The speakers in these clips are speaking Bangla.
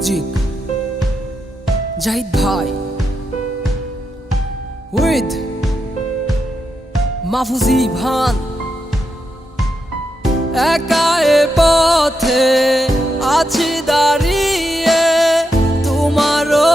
মিউজিক জাহিদ ভাই উইথ মাফুজি ভান একা এ পথে আছি দাঁড়িয়ে তোমারও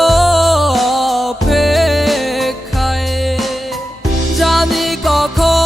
খায় জানি কখন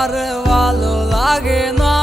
আর ভালো লাগে না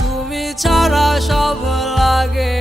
তুমি ছাড়া সব লাগে।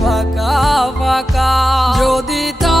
ফাঁকা ফাঁকা। যদি তা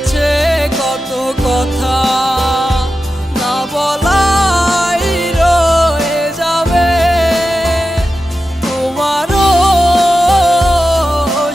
গেছে কত কথা। না বলাই রয়ে যাবে তোমারও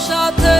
সাথে।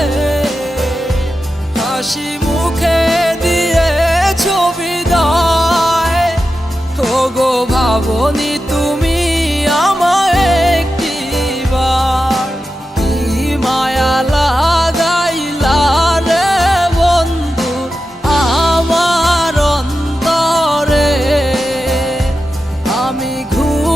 হাসি মুখে দিয়ে ছবি দায়। গো ভাবনি তুমি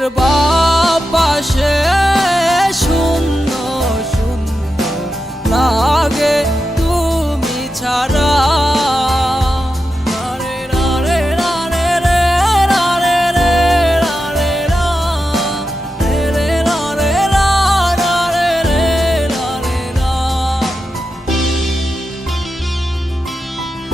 The ball.